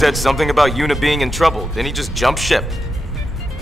he said something about Yuna being in trouble, then he just jumped ship.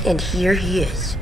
And here he is.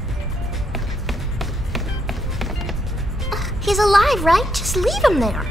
He's alive, right? Just leave him there.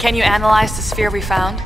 Can you analyze the sphere we found?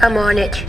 I'm on it.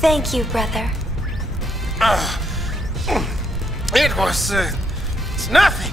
Thank you, brother. Ah. It was, uh, it's nothing.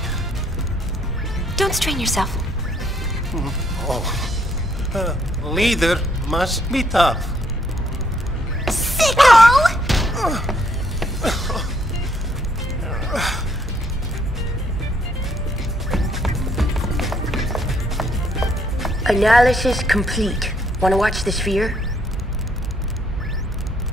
Don't strain yourself. Mm-hmm. oh uh, Leader must be tough. Sicko! Analysis complete. Wanna watch the sphere?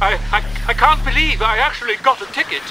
I, I, I can't believe I actually got a ticket.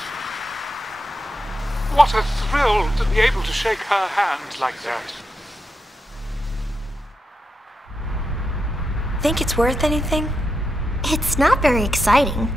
What a thrill to be able to shake her hand like that. Think it's worth anything? It's not very exciting.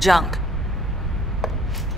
Junk.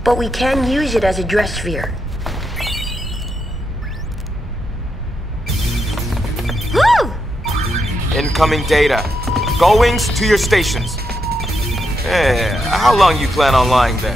But we can use it as a dress sphere. Woo! Incoming data. Goings to your stations. Hey, how long you plan on lying there?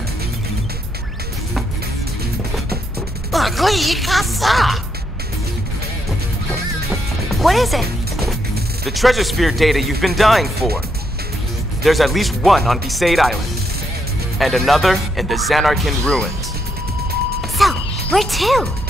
What is it? The treasure sphere data you've been dying for. There's at least one on Besaid Island, and another in the Zanarkand ruins. So, where to?